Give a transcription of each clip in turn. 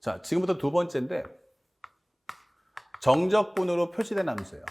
자, 지금부터 두 번째인데 정적분으로 표시된 함수예요.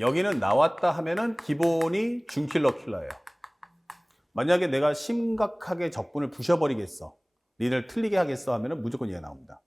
여기는 나왔다 하면은 기본이 준킬러 킬러예요. 만약에 내가 심각하게 적분을 부셔버리겠어. 니를 틀리게 하겠어 하면은 무조건 얘가 나옵니다.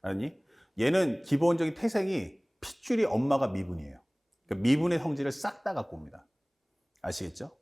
아니? 얘는 기본적인 태생이 핏줄이 엄마가 미분이에요. 그러니까 미분의 성질을 싹 다 갖고 옵니다. 아시겠죠?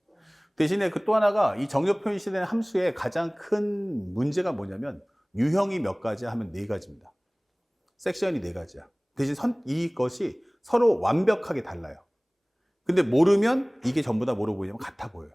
대신에 그 또 하나가 이 정적 표시된 함수의 가장 큰 문제가 뭐냐면 유형이 몇 가지야 하면 네 가지입니다. 섹션이 네 가지야. 대신 선, 이것이 서로 완벽하게 달라요. 근데 모르면 이게 전부 다 뭐로 보이냐면 같아 보여요.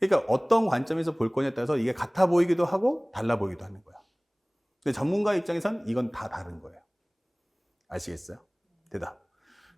그러니까 어떤 관점에서 볼 거냐에 따라서 이게 같아 보이기도 하고 달라 보이기도 하는 거야. 근데 전문가 입장에선 이건 다 다른 거예요. 아시겠어요? 대답.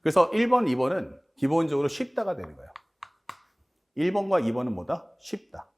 그래서 1번, 2번은 기본적으로 쉽다가 되는 거예요. 1번과 2번은 뭐다? 쉽다.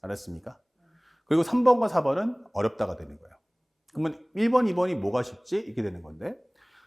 알았습니까? 그리고 3번과 4번은 어렵다가 되는 거예요. 그러면 1번, 2번이 뭐가 쉽지? 이렇게 되는 건데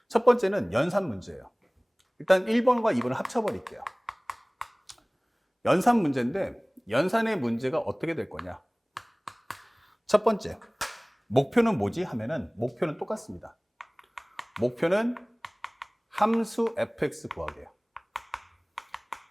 첫 번째는 연산 문제예요. 일단 1번과 2번을 합쳐버릴게요. 연산 문제인데 연산의 문제가 어떻게 될 거냐? 첫 번째, 목표는 뭐지? 하면은 목표는 똑같습니다. 목표는 함수 fx 구하게요.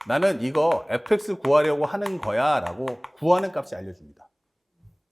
나는 이거 fx 구하려고 하는 거야 라고 구하는 값이 알려줍니다.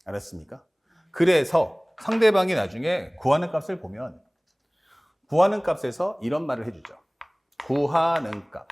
알았습니까? 그래서 상대방이 나중에 구하는 값을 보면 구하는 값에서 이런 말을 해주죠. 구하는 값.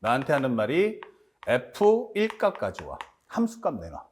나한테 하는 말이 f1값 가져와. 함수값 내놔.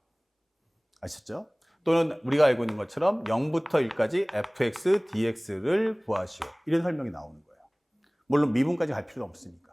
아셨죠? 또는 우리가 알고 있는 것처럼 0부터 1까지 fx, dx를 구하시오. 이런 설명이 나오는 거예요. 물론 미분까지 갈 필요는 없으니까.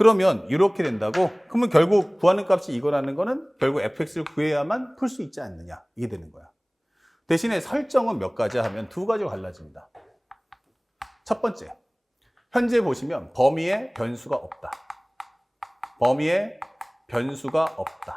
그러면 이렇게 된다고? 그러면 결국 구하는 값이 이거라는 거는 결국 fx를 구해야만 풀 수 있지 않느냐. 이게 되는 거야. 대신에 설정은 몇 가지 하면 두 가지로 갈라집니다. 첫 번째, 현재 보시면 범위에 변수가 없다. 범위에 변수가 없다.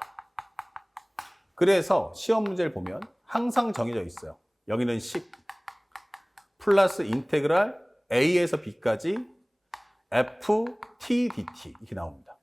그래서 시험 문제를 보면 항상 정해져 있어요. 여기는 10 플러스 인테그랄 a에서 b까지 f t dt 이렇게 나옵니다.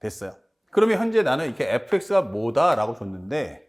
됐어요. 그러면 현재 나는 이렇게 fx가 뭐다라고 줬는데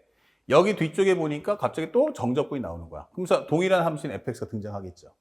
여기 뒤쪽에 보니까 갑자기 또 정적분이 나오는 거야. 그러면서 동일한 함수인 fx가 등장하겠죠.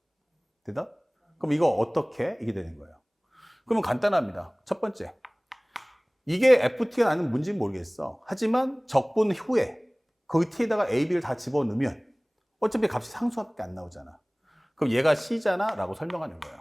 대답? 그럼 이거 어떻게 이게 되는 거예요? 그러면 간단합니다. 첫 번째. 이게 FT가 나는 뭔지는 모르겠어. 하지만 적분 후에 그 T에다가 A, B를 다 집어넣으면 어차피 값이 상수밖에 안 나오잖아. 그럼 얘가 C잖아 라고 설명하는 거예요.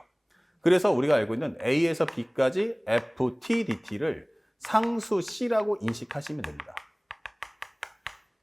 그래서 우리가 알고 있는 A에서 B까지 FT, DT를 상수 C라고 인식하시면 됩니다.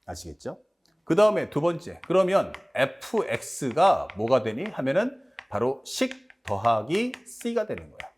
아시겠죠? 그 다음에 두 번째. 그러면 fx가 뭐가 되니? 하면은 바로 식 더하기 c가 되는 거야.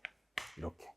이렇게.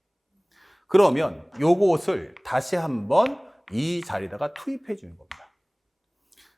그러면 요것을 다시 한번 이 자리에다가 투입해 주는 겁니다.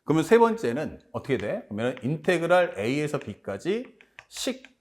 그러면 세 번째는 어떻게 돼? 그러면 인테그랄 a에서 b까지 식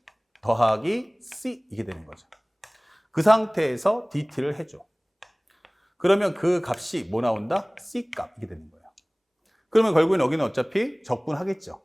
더하기 c 이게 되는 거죠. 그 상태에서 dt를 해줘. 그러면 그 값이 뭐 나온다? c 값 이게 되는 거예요. 그러면 결국엔 여기는 어차피 적분하겠죠.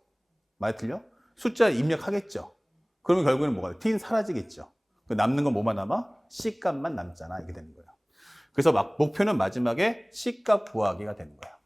말 틀려? 숫자 입력하겠죠. 그러면 결국에는 뭐가 돼? t는 사라지겠죠. 그 남는 건 뭐만 남아? C값만 남잖아. 이게 되는 거예요. 그래서 막 목표는 마지막에 C값 구하기가 되는 거예요.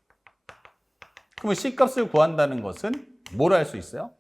그러면 C값을 구한다는 것은 뭘할수 있어요?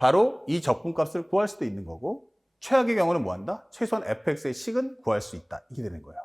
바로 이 적분값을 구할 수도 있는 거고 최악의 경우는 뭐 한다? 최소한 fx의 식은 구할 수 있다. 이게 되는 거예요.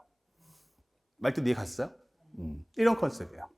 말뜻 이해 갔어요? 음, 이런 컨셉이에요.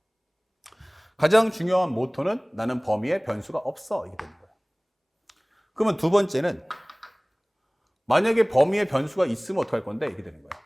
가장 중요한 모토는 나는 범위에 변수가 없어. 이게 되는 거예요. 그러면 두 번째는 만약에 범위에 변수가 있으면 어떡할 건데? 이게 되는 거예요.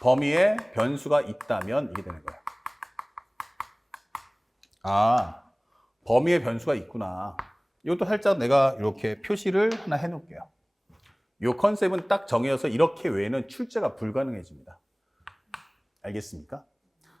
범위에 변수가 있다면 이게 되는 거예요. 아, 범위에 변수가 있구나. 이것도 살짝 내가 이렇게 표시를 하나 해놓을게요. 이 컨셉은 딱 정해져서 이렇게 외에는 출제가 불가능해집니다. 알겠습니까?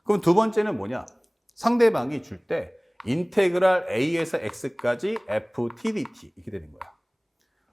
그럼 두 번째는 뭐냐? 상대방이 줄 때 인테그랄 a에서 x까지 f t dt 이렇게 되는 거야.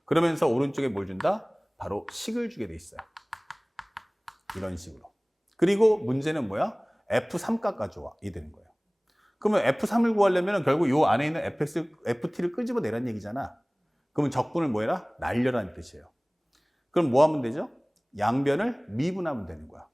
그러면서 오른쪽에 뭘 준다? 바로 식을 주게 돼 있어요. 이런 식으로. 그리고 문제는 뭐야? f3값 가져와. 이 되는 거예요. 그러면 f3을 구하려면 결국 요 안에 있는 fx, ft를 끄집어 내란 얘기잖아. 그러면 적분을 뭐 해라? 날려라는 뜻이에요. 그럼 뭐 하면 되죠? 양변을 미분하면 되는 거야.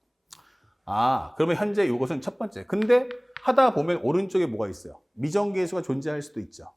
아, 그러면 현재 이것은 첫 번째. 근데 하다 보면 오른쪽에 뭐가 있어요? 미정계수가 존재할 수도 있죠.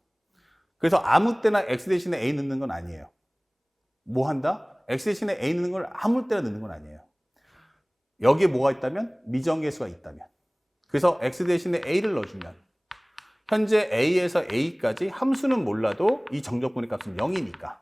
그래서 아무 때나 x 대신에 a 넣는 건 아니에요. 뭐 한다? x 대신에 a 넣는 걸 아무 때나 넣는 건 아니에요. 여기에 뭐가 있다면? 미정계수가 있다면. 그래서 x 대신에 a를 넣어주면 현재 a에서 a까지 함수는 몰라도 이 정적분의 값은 0이니까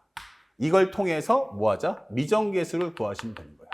이걸 통해서 뭐 하자? 미정계수를 구하시면 되는 거예요.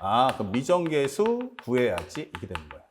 아, 그럼 미정계수 구해야지 이렇게 되는 거예요.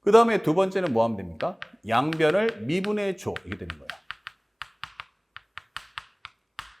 그 다음에 두 번째는 뭐 하면 됩니까? 양변을 미분해 줘 이게 되는 거예요.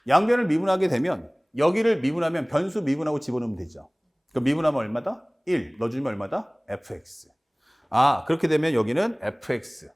양변을 미분하게 되면 여기를 미분하면 변수 미분하고 집어넣으면 되죠. 그 미분하면 얼마다? 1 넣어주면 얼마다? fx. 아 그렇게 되면 여기는 fx.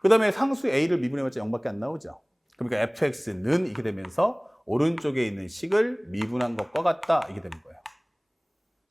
그 다음에 상수 a를 미분해봤자 0밖에 안 나오죠. 그러니까 fx는 이렇게 되면서 오른쪽에 있는 식을 미분한 것과 같다 이게 되는 거예요.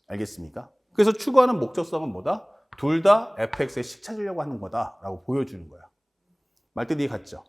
알겠습니까? 그래서 추구하는 목적성은 뭐다? 둘 다 fx의 식 찾으려고 하는 거다라고 보여주는 거야. 말뜻이 같죠?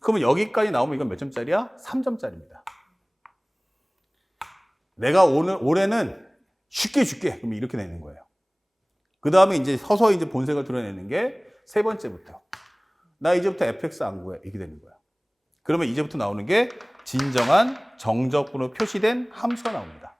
그러면 여기까지 나오면 이건 몇 점짜리야? 3점짜리입니다. 내가 오늘 올해는 쉽게 줄게. 그러면 이렇게 내는 거예요. 그 다음에 이제 서서히 이제 본색을 드러내는 게 세 번째부터. 나 이제부터 fx 안 구해. 이렇게 되는 거야. 그러면 이제부터 나오는 게 진정한 정적분으로 표시된 함수가 나옵니다.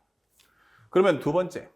그러면 두 번째.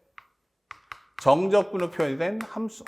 정적분으로 표현된 함수.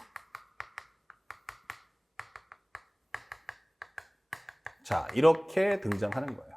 자, 이렇게 등장하는 거예요.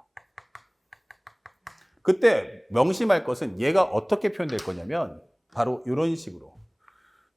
그때 명심할 것은 얘가 어떻게 표현될 거냐면 바로 이런 식으로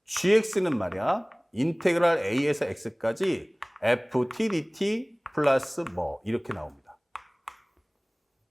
gx는 말이야 인테그랄 a에서 x까지 ft dt 플러스 뭐 이렇게 나옵니다.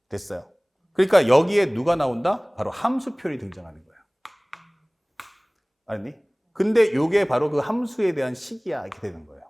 됐어요. 그러니까 여기에 누가 나온다? 바로 함수 표현이 등장하는 거예요. 알니? 근데 요게 바로 그 함수에 대한 식이야 이렇게 되는 거예요.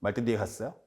말뜻 이해 갔어요?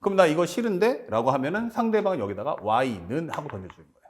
그럼 나 이거 싫은데? 라고 하면은 상대방은 여기다가 y는 하고 던져주는 거예요.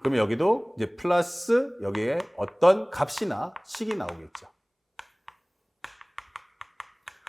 그러면 여기도 이제 플러스 여기에 어떤 값이나 식이 나오겠죠.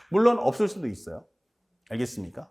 물론 없을 수도 있어요. 알겠습니까?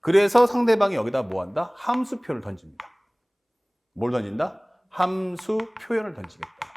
그래서 상대방이 여기다 뭐 한다? 함수표를 던집니다. 뭘 던진다? 함수 표현을 던지겠다.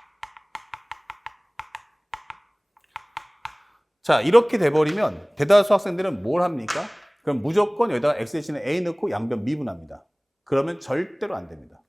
자, 이렇게 돼버리면 대다수 학생들은 뭘 합니까? 그럼 무조건 여기다가 x 대신에 a 넣고 양변 미분합니다. 그러면 절대로 안 됩니다.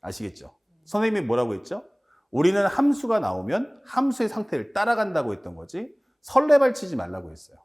아시겠죠? 선생님이 뭐라고 했죠? 우리는 함수가 나오면 함수의 상태를 따라간다고 했던 거지 설레발 치지 말라고 했어요.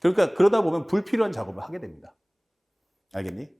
그러니까 그러다 보면 불필요한 작업을 하게 됩니다. 알겠니?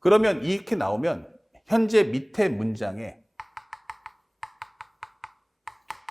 그러면 이렇게 나오면 현재 밑에 문장에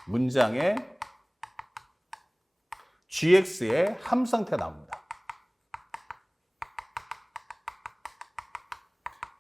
문장에 gx의 함수 상태가 나옵니다.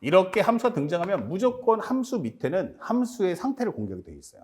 이렇게 함수가 등장하면 무조건 함수 밑에는 함수의 상태를 공개하게 되어 있어요.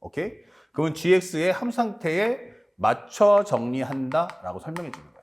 오케이? 그러면 gx의 함수 상태에 맞춰 정리한다라고 설명해 주는 거예요.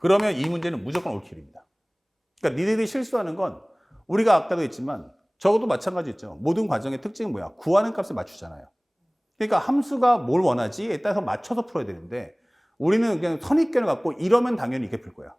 그러면 이 문제는 무조건 올킬입니다. 그러니까 니들이 실수하는 건 우리가 아까도 했지만 적어도 마찬가지였죠. 모든 과정의 특징은 뭐야? 구하는 값을 맞추잖아요. 그러니까 함수가 뭘 원하지에 따라서 맞춰서 풀어야 되는데 우리는 그냥 선입견을 갖고 이러면 당연히 이렇게 풀 거야.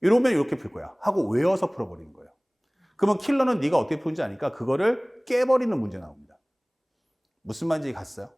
이러면 이렇게 풀 거야. 하고 외워서 풀어버리는 거예요. 그러면 킬러는 네가 어떻게 푸는지 아니까 그거를 깨버리는 문제 나옵니다. 무슨 말인지 갔어요?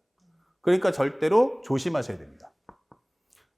그러니까 절대로 조심하셔야 됩니다.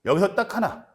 여기서 딱 하나.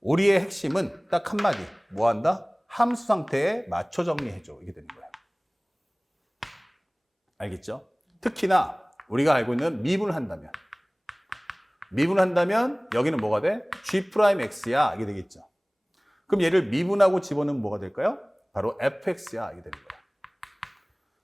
우리의 핵심은 딱 한마디. 뭐 한다? 함수 상태에 맞춰 정리해줘. 이게 되는 거예요. 알겠죠? 특히나 우리가 알고 있는 미분을 한다면 미분을 한다면 여기는 뭐가 돼? G'X야. 이게 되겠죠. 그럼 얘를 미분하고 집어넣으면 뭐가 될까요? 바로 fx야. 이게 되는 거예요.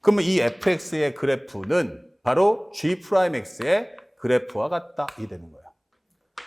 그러면 이 fx의 그래프는 바로 G'X의 그래프와 같다. 이게 되는 거예요.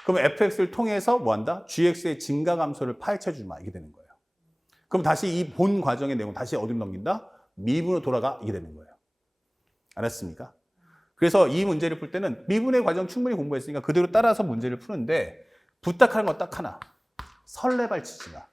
그럼 fx를 통해서 뭐 한다? gx의 증가 감소를 파헤쳐주마. 이게 되는 거예요. 그럼 다시 이 본 과정의 내용 다시 어디로 넘긴다? 미분으로 돌아가. 이게 되는 거예요. 알았습니까? 그래서 이 문제를 풀 때는 미분의 과정 충분히 공부했으니까 그대로 따라서 문제를 푸는데 부탁하는 건 딱 하나. 설레발 치지 마.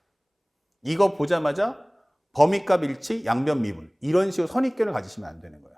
이거 보자마자 범위값 일치, 양변 미분. 이런 식으로 선입견을 가지시면 안 되는 거예요.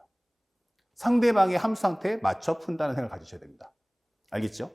상대방의 함수 상태에 맞춰 푼다는 생각을 가지셔야 됩니다. 알겠죠?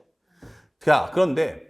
자, 그런데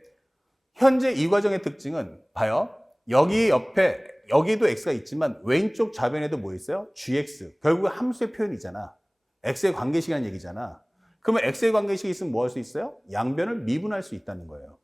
현재 이 과정의 특징은 봐요. 여기 옆에 여기도 x가 있지만 왼쪽 좌변에도 뭐 있어요? gx. 결국 함수의 표현이잖아. x의 관계식이라는 얘기잖아. 그러면 x의 관계식이 있으면 뭐 할 수 있어요? 양변을 미분할 수 있다는 거예요.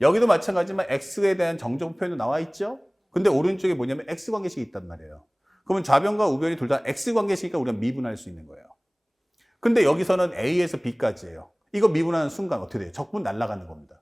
여기도 마찬가지지만 x에 대한 정적 표현도 나와 있죠? 근데 오른쪽에 뭐냐면 x 관계식이 있단 말이에요. 그러면 좌변과 우변이 둘 다 x 관계식이니까 우리가 미분할 수 있는 거예요. 근데 여기서는 a에서 b까지예요. 이거 미분하는 순간 어떻게 돼요? 적분 날아가는 겁니다.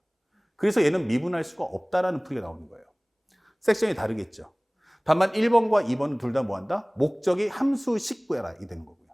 그래서 얘는 미분할 수가 없다라는 풀이가 나오는 거예요. 섹션이 다르겠죠. 다만 1번과 2번은 둘 다 뭐한다? 목적이 함수 식 구해라 이 되는 거고요.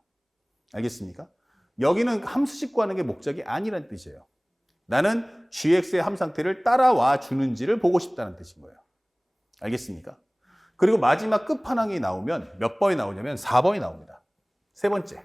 알겠습니까? 여기는 함수 식 구하는 게 목적이 아니라는 뜻이에요. 나는 gx의 함 상태를 따라와 주는지를 보고 싶다는 뜻인 거예요. 알겠습니까? 그리고 마지막 끝판왕이 나오면 몇 번이 나오냐면 4번이 나옵니다. 세 번째.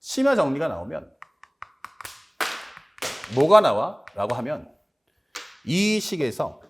심화 정리가 나오면 뭐가 나와? 라고 하면 이 식에서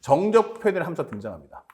정적 표현의 함수가 등장합니다.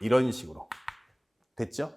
이런 식으로. 됐죠?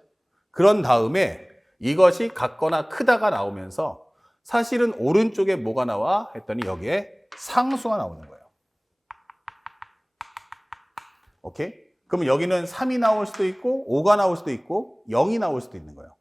그런 다음에 이것이 같거나 크다가 나오면서 사실은 오른쪽에 뭐가 나와? 했더니 여기에 상수가 나오는 거예요. 오케이? 그럼 여기는 3이 나올 수도 있고 5가 나올 수도 있고 0이 나올 수도 있는 거예요.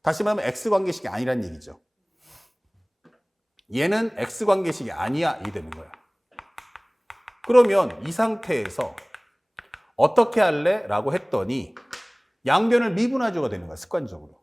다시 말하면 x 관계식이 아니란 얘기죠. 얘는 x 관계식이 아니야 이 되는 거예요. 그러면 이 상태에서 어떻게 할래? 라고 했더니 양변을 미분하죠가 되는 거야 습관적으로.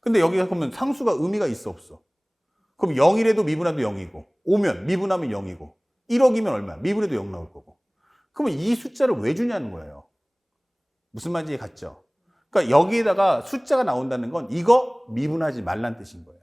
근데 여기가 그러면 상수가 의미가 있어 없어? 그럼 0이라도 미분하도 0이고 5면 미분하면 0이고 1억이면 얼마야? 미분해도 0 나올 거고. 그러면 이 숫자를 왜 주냐는 거예요. 무슨 말인지 갔죠? 그러니까 여기에다가 숫자가 나온다는 건 이거 미분하지 말란 뜻인 거예요.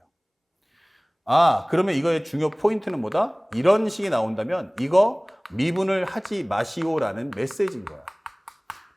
아, 그러면 이거의 중요 포인트는 뭐다? 이런 식이 나온다면 이거 미분을 하지 마시오라는 메시지인 거야.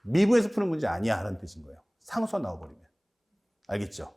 미분해서 푸는 문제 아니야 라는 뜻인 거예요. 상수가 나와버리면. 알겠죠?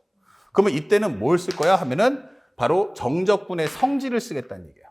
그러면 이때는 뭘 쓸 거야 하면은 바로 정적분의 성질을 쓰겠다는 얘기예요.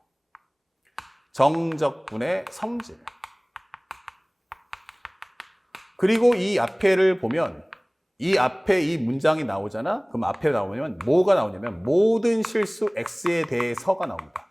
정적분의 성질. 그리고 이 앞에를 보면 이 앞에 이 문장이 나오잖아? 그럼 앞에 나오면 뭐가 나오냐면 모든 실수 x에 대해서가 나옵니다.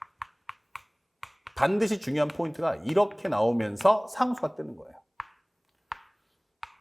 반드시 중요한 포인트가 이렇게 나오면서 상수가 뜨는 거예요.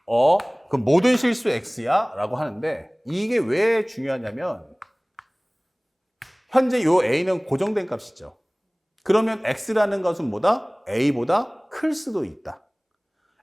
어, 그럼 모든 실수 x야? 라고 하는데 이게 왜 중요하냐면 현재 요 a는 고정된 값이죠. 그러면 x라는 것은 뭐다? a보다 클 수도 있다.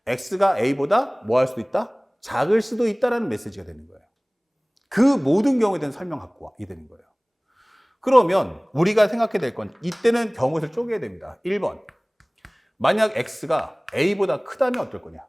x가 a보다 뭐 할 수도 있다? 작을 수도 있다라는 메시지가 되는 거예요. 그 모든 경우에 대한 설명 갖고 와. 이 되는 거예요. 그러면 우리가 생각해야 될 건 이때는 경우를 쪼개야 됩니다. 1번. 만약 x가 a보다 크다면 어떨 거냐?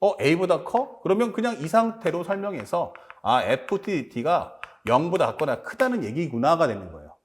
어, a보다 커? 그러면 그냥 이 상태로 설명해서 아, ftdt가 0보다 같거나 크다는 얘기구나가 되는 거예요.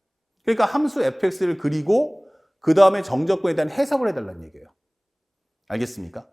그러니까 함수 fx를 그리고 그 다음에 정적분에 대한 해석을 해달라는 얘기예요. 알겠습니까?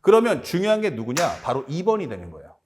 그러면 중요한 게 누구냐? 바로 2번이 되는 거예요.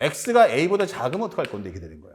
x가 a보다 작으면 어떡할 건데 이게 되는 거야.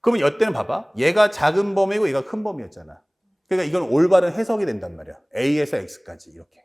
그러면 이때는 봐봐. 얘가 작은 범위고 얘가 큰 범위였잖아. 그러니까 이건 올바른 해석이 된단 말이야. a에서 x까지 이렇게.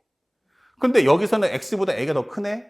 근데 여기서는 x보다 a가 더 크네?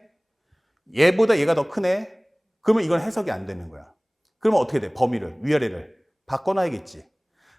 얘보다 얘가 더 크네? 그러면 이건 해석이 안 되는 거야. 그러면 어떻게 돼? 범위를, 위아래를 바꿔놔야겠지.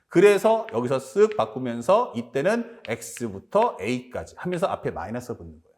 그래서 여기서 쓱 바꾸면서 이때는 x부터 a까지 하면서 앞에 마이너스 붙는 거예요.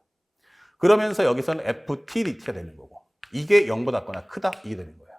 그러면서 여기서는 ftdt가 되는 거고 이게 0보다 같거나 크다 이게 되는 거예요.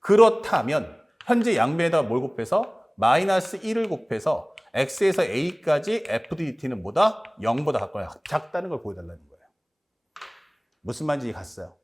그렇다면 현재 양변에다가 뭘 곱해서 마이너스 1을 곱해서 x에서 a까지 ftdt는 뭐다? 0보다 같거나 작다는 걸 보여달라는 거예요. 무슨 말인지 갔어요.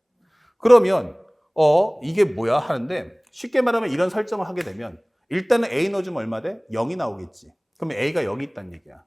그러면 어 이게 뭐야 하는데 쉽게 말하면 이런 설정을 하게 되면 일단은 a 넣어주면 얼마 돼? 0이 나오겠지. 그러면 a가 0이 있다는 얘기야.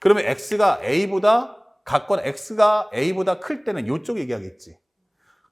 그러면 x가 a보다 같거나 x가 a보다 클 때는 이쪽 얘기하겠지.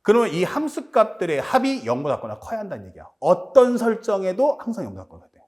그러면 이 함수 값들의 합이 0보다 같거나 커야 한다는 얘기야. 어떤 설정에도 항상 0보다 같거나 돼.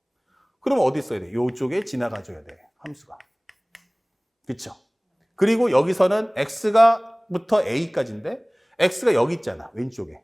그러면 어디 써야 돼? 이쪽에 지나가줘야 돼. 함수가. 그쵸? 그리고 여기서는 x가부터 a까지인데 x가 여기 있잖아. 왼쪽에.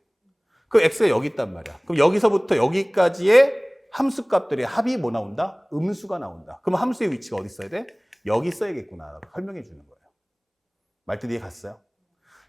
그 x가 여기 있단 말이야. 그럼 여기서부터 여기까지의 함수 값들의 합이 뭐 나온다? 음수가 나온다. 그럼 함수의 위치가 어디 있어야 돼? 여기 써야겠구나. 설명해 주는 거예요. 말뜻 이해 갔어요?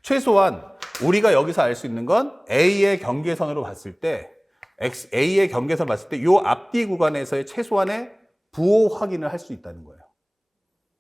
최소한 우리가 여기서 알 수 있는 건 A의 경계선으로 봤을 때 X, A의 경계선 봤을 때 이 앞뒤 구간에서의 최소한의 부호 확인을 할 수 있다는 거예요.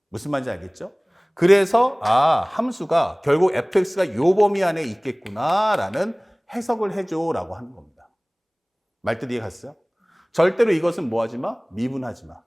무슨 말인지 알겠죠? 그래서 아 함수가 결국 fx가 요 범위 안에 있겠구나라는 해석을 해줘라고 하는 겁니다. 말뜻 이해 갔어요? 절대로 이것은 뭐하지 마? 미분하지 마.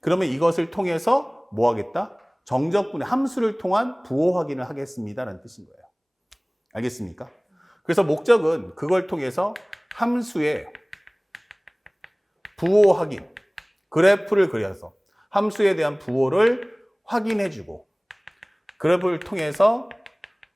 그러면 이것을 통해서 뭐 하겠다? 정적분의 함수를 통한 부호 확인을 하겠습니다라는 뜻인 거예요. 알겠습니까? 그래서 목적은 그걸 통해서 함수의 부호 확인, 그래프를 그려서 함수에 대한 부호를 확인해주고 그래프를 통해서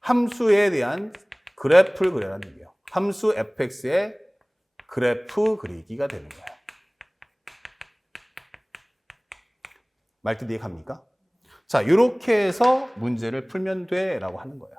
함수에 대한 그래프를 그려라는 얘기예요. 함수 fx의 그래프 그리기가 되는 거예요. 말뜻 이해갑니까? 자, 이렇게 해서 문제를 풀면 돼라고 하는 거예요.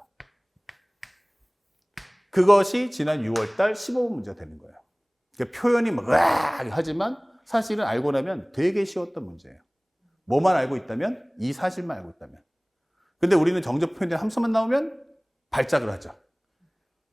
그것이 지난 6월달 15분 문제가 되는 거예요. 그러니까 표현이 막 하지만 사실은 알고 나면 되게 쉬웠던 문제예요. 뭐만 알고 있다면 이 사실만 알고 있다면. 근데 우리는 정적 표현된 함수만 나오면 발작을 하죠.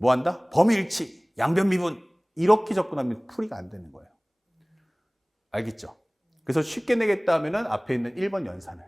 뭐 한다? 범위일치, 양변미분 이렇게 접근하면 풀이가 안 되는 거예요. 알겠죠? 그래서 쉽게 내겠다 하면은 앞에 있는 1번 연산을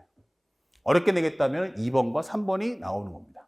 어렵게 내겠다 하면 2번과 3번이 나오는 겁니다.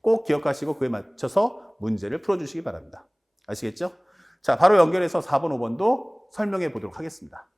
꼭 기억하시고 그에 맞춰서 문제를 풀어주시기 바랍니다. 아시겠죠? 자, 바로 연결해서 4번, 5번도 설명해 보도록 하겠습니다.